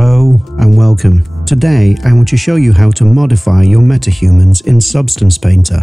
Hello and welcome. Today I want to show you how to modify your metahumans in Substance Painter.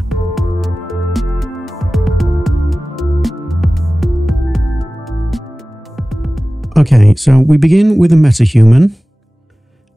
Okay, so we begin with a metahuman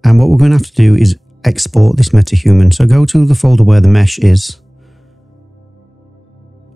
and what we're going to have to do is export this metahuman. So go to the folder where the mesh is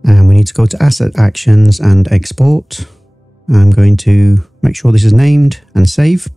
and we need to go to Asset Actions and Export. I'm going to make sure this is named and save.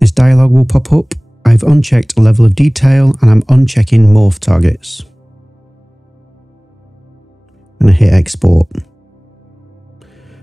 This dialog will pop up. I've unchecked level of detail and I'm unchecking morph targets. And I hit export.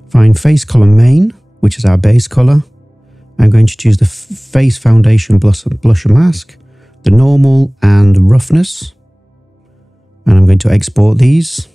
Find face color main, which is our base color. I'm going to choose the face foundation blusher mask, the normal and roughness. And I'm going to export these.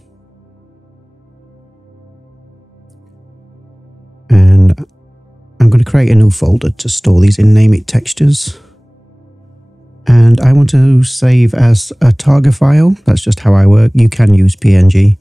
And I'm going to create a new folder to store these in name it textures. And I want to save as a Targa file. That's just how I work. You can use PNG.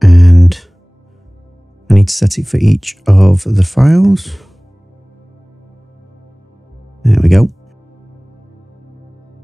And I need to set it for each of the files. There we go.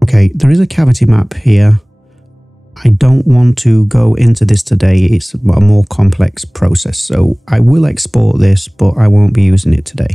Okay, there is a cavity map here I don't want to go into this today. It's a more complex process. So I will export this, but I won't be using it today.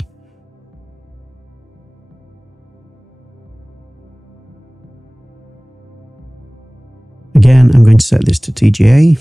Again, I'm going to set this to TGA.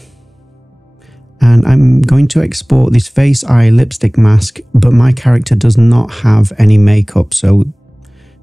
And I'm going to export this face eye lipstick mask, but my character does not have any makeup. So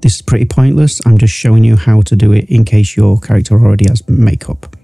this is pretty pointless. I'm just showing you how to do it in case your character already has makeup.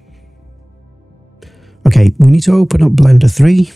Okay, we need to open up Blender 3.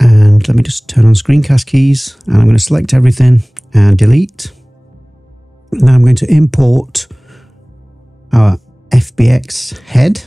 And let me just turn on screencast keys. And I'm going to select everything and delete. Now I'm going to import our FBX head.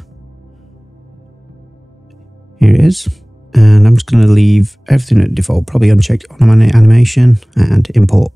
Here it is. And I'm just going to leave everything at default, probably unchecked on my animation and import.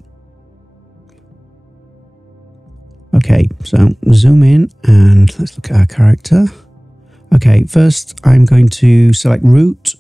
Okay, so zoom in and let's look at our character. Okay, first I'm going to select root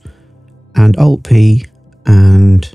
and Alt P and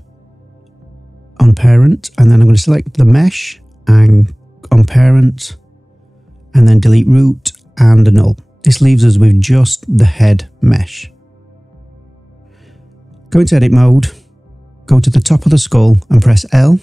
unparent, and then I'm going to select the mesh and unparent, and then delete root and the null. This leaves us with just the head mesh. Go into edit mode, go to the top of the skull and press L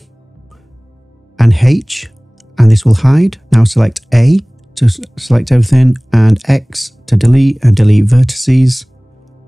and H, and this will hide. Now select A to select everything and X to delete and delete vertices,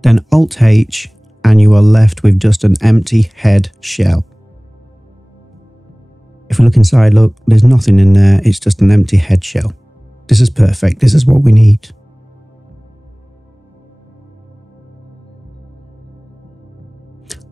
then Alt H and you are left with just an empty head shell. If we look inside, look, there's nothing in there. It's just an empty head shell. This is perfect. This is what we need.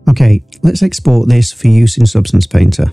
Okay, let's export this for use in Substance Painter.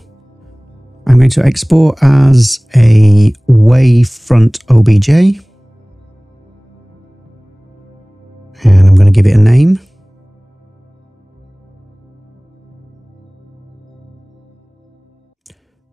I'm going to export as a wavefront OBJ. And I'm going to give it a name.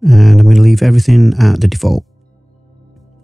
And I'm going to leave everything at the default.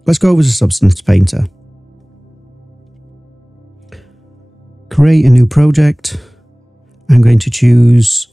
Let's go over to Substance Painter. Create a new project. I'm going to choose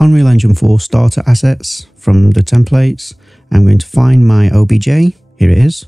Unreal Engine 4 starter assets from the templates. I'm going to find my OBJ. Here it is.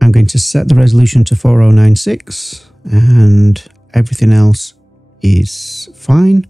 I'm going to set the resolution to 4096 and everything else is fine.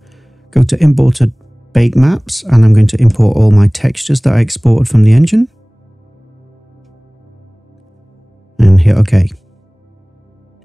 Go to imported bake maps and I'm going to import all my textures that I exported from the engine. And hit OK.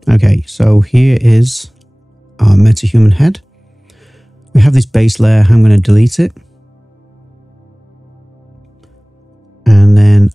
Okay, so here is our metahuman head. We have this base layer. I'm going to delete it. And then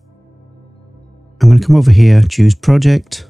I'm going to come over here, choose project,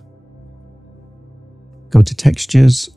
go to textures.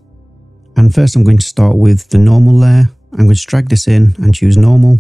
And first I'm going to start with the normal layer. I'm going to drag this in and choose normal.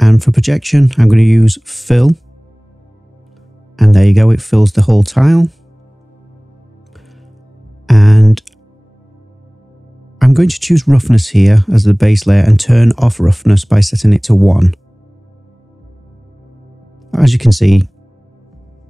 And for projection, I'm going to use fill. And there you go, it fills the whole tile. And I'm going to choose roughness here as the base layer and turn off roughness by setting it to 1. As you can see,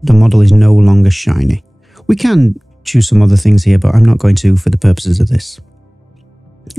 the model is no longer shiny. We can choose some other things here, but I'm not going to for the purposes of this.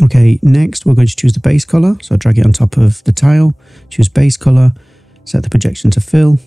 Okay, next we're going to choose the base color. So I drag it on top of the tile, choose base color, set the projection to fill.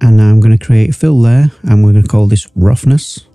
And now I'm going to create a fill layer and we're going to call this roughness.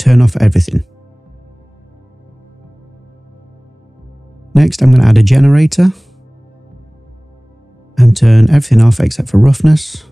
Turn off everything. Next, I'm going to add a generator and turn everything off except for roughness.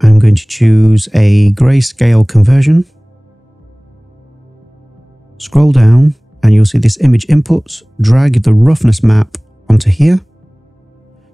I'm going to choose a grayscale conversion. Scroll down and you'll see this image inputs. Drag the roughness map onto here.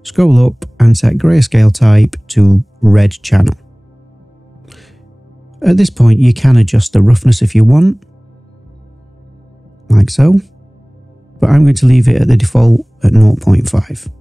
Scroll up and set grayscale type to red channel. At this point, you can adjust the roughness if you want, like so, but I'm going to leave it at the default at 0.5.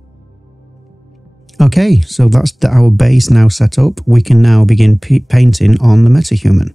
Okay, so that's the, our base now set up. We can now begin painting on the metahuman.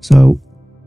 So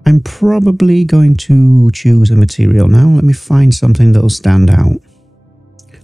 I'm probably going to choose a material now. Let me find something that'll stand out.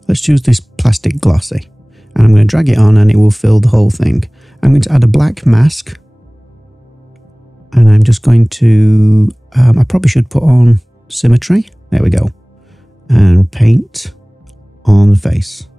Let's choose this plastic glossy. And I'm going to drag it on and it will fill the whole thing. I'm going to add a black mask. And I'm just going to, um, I probably should put on symmetry. There we go. And paint on the face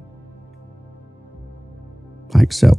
like so.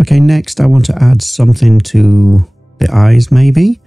Okay, next I want to add something to the eyes maybe.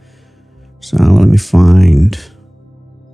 So let me find...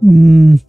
Mm,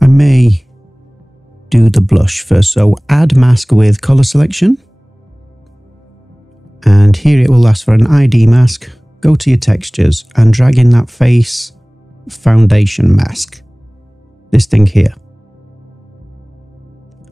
I may do the blush first. So add mask with color selection. And here it will ask for an ID mask. Go to your textures and drag in that face foundation mask. This thing here.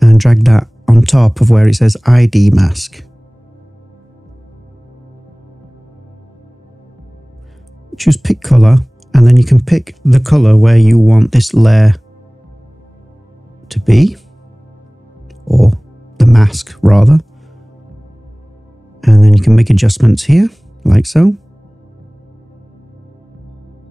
And drag that on top of where it says ID mask. Choose pick color and then you can pick the color where you want this layer to be, or the mask rather. And then you can make adjustments here, like so.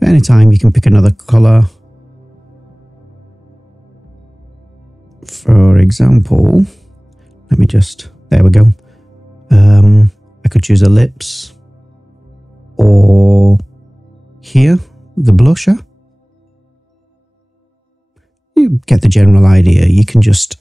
At any time, you can pick another color. For example, let me just, there we go. Um, I could choose a lips or here, the blusher you get the general idea. You can just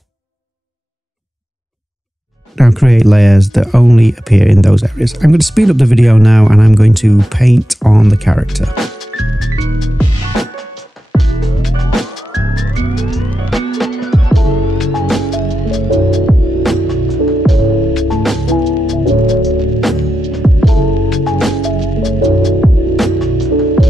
now create layers that only appear in those areas. I'm going to speed up the video now and I'm going to paint on the character.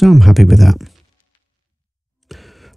So I'm happy with that.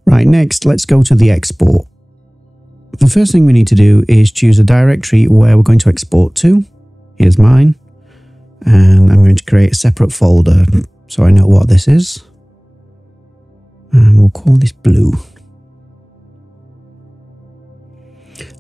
Right, next, let's go to the export. The first thing we need to do is choose a directory where we're going to export to. Here's mine. And I'm going to create a separate folder so I know what this is. And we'll call this blue.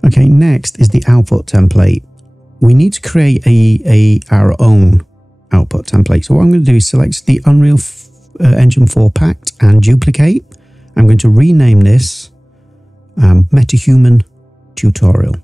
Okay, next is the output template. We need to create a, a our own output template. So what I'm going to do is select the Unreal uh, Engine 4 packed and duplicate. I'm going to rename this um, MetaHuman Tutorial.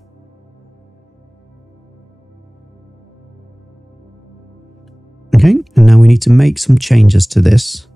Okay, and now we need to make some changes to this.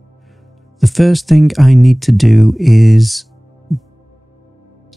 The first thing I need to do is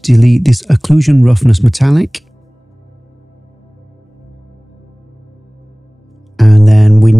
delete this occlusion roughness metallic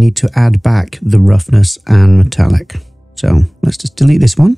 need to add back the roughness and metallic. So let's just delete this one.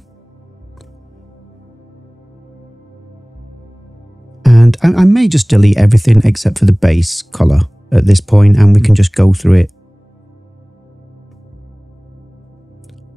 And I, I may just delete everything except for the base color at this point and we can just go through it.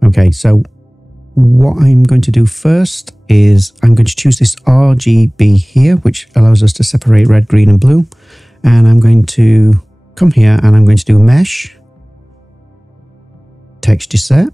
Okay, so what I'm going to do first is I'm going to choose this RGB here, which allows us to separate red, green and blue. And I'm going to come here and I'm going to do mesh, texture set,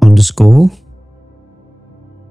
underscore,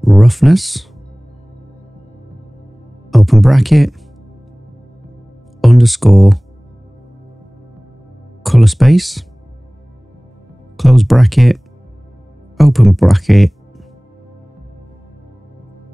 roughness, open bracket, underscore, color space, close bracket, open bracket,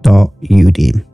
dot udim.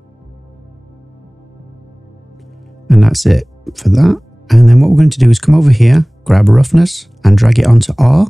And that's it for that. And then what we're going to do is come over here, grab roughness and drag it onto R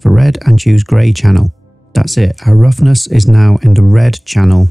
for red and choose grey channel. That's it. Our roughness is now in the red channel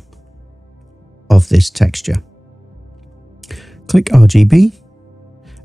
of this texture. Click RGB.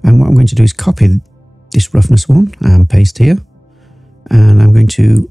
And what I'm going to do is copy this roughness one and paste here. And I'm going to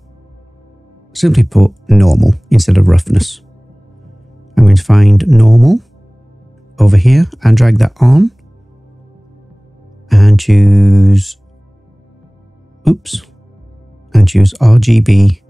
simply put normal instead of roughness. I'm going to find normal over here and drag that on and choose oops and choose RGB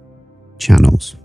channels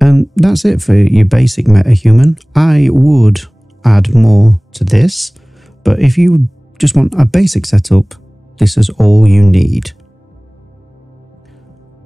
and that's it for your basic MetaHuman I would add more to this but if you just want a basic setup this is all you need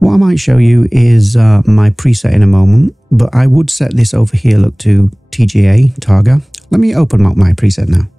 what I might show you is uh, my preset in a moment, but I would set this over here, look to TGA, Targa. Let me open up my preset now.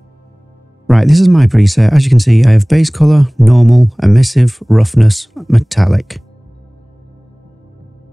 Right, this is my preset. As you can see, I have base color, normal, emissive, roughness, metallic.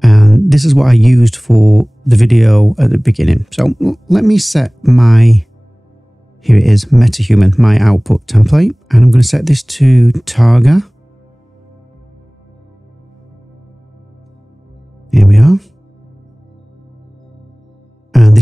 And this is what I used for the video at the beginning. So let me set my, here it is, MetaHuman, my output template. And I'm going to set this to Targa.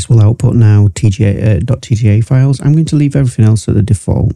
Will output now TGA, uh, .tga files. I'm going to leave everything else at the default.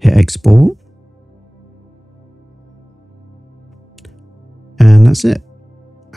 Hit export. And that's it.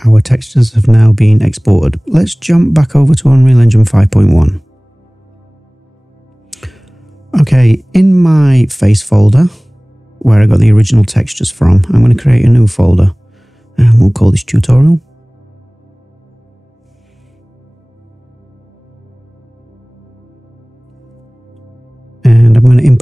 Our textures have now been exported. Let's jump back over to Unreal Engine 5.1. Okay, in my face folder, where I got the original textures from, I'm going to create a new folder and we'll call this tutorial.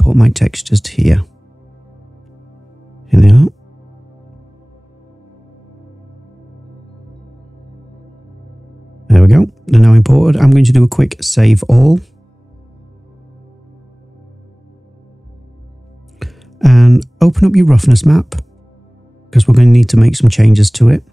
To my textures here. Here they are. There we go. They're now imported. I'm going to do a quick save all. And open up your roughness map because we're going to need to make some changes to it.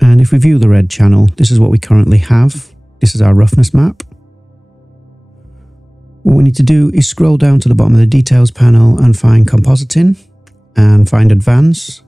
And if we view the red channel, this is what we currently have. This is our roughness map. What we need to do is scroll down to the bottom of the details panel and find compositing and find advanced.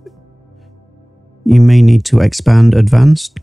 You may need to expand advanced.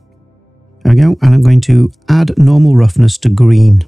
There we go. And I'm going to add normal roughness to green.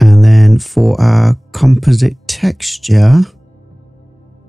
And then for our composite texture,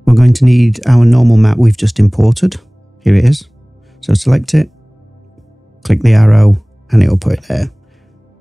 we're going to need our normal map we've just imported. Here it is. So select it, click the arrow, and it'll put it there.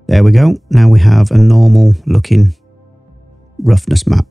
There we go. Now we have a normal looking roughness map.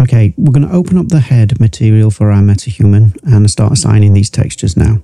Okay, we're going to open up the head material for our MetaHuman and start assigning these textures now.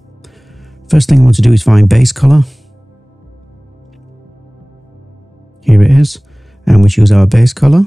First thing I want to do is find base color. Here it is. And we choose our base color.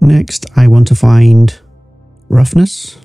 Next, I want to find roughness.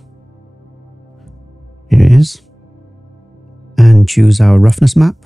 Here it is. And choose our roughness map.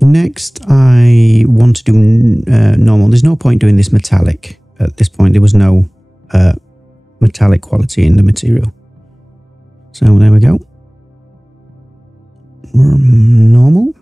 Next, I want to do uh, normal. There's no point doing this metallic at this point. There was no uh, metallic quality in the material. So there we go. Normal.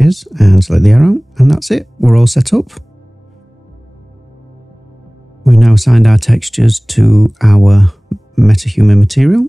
It textures and select the arrow and that's it. We're all set up. We've now assigned our textures to our metahuman material.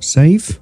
Save.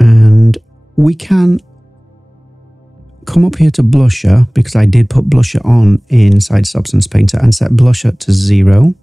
And we can come up here to blusher because I did put blusher on inside Substance Painter and set blusher to zero.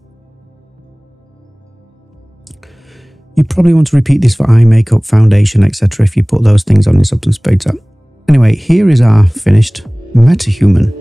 You probably want to repeat this for eye makeup, foundation, etc. if you put those things on in Substance Painter. Anyway, here is our finished metahuman.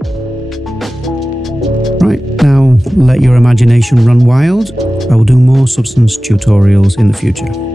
Right, now let your imagination run wild. I will do more Substance tutorials in the future.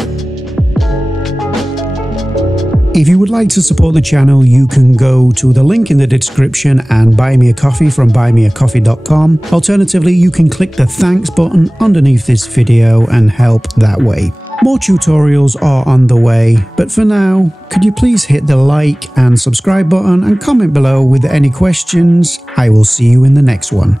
If you would like to support the channel, you can go to the link in the description and buy me a coffee from buymeacoffee.com. Alternatively, you can click the thanks button underneath this video and help that way. More tutorials are on the way, but for now, could you please hit the like and subscribe button and comment below with any questions? I will see you in the next one.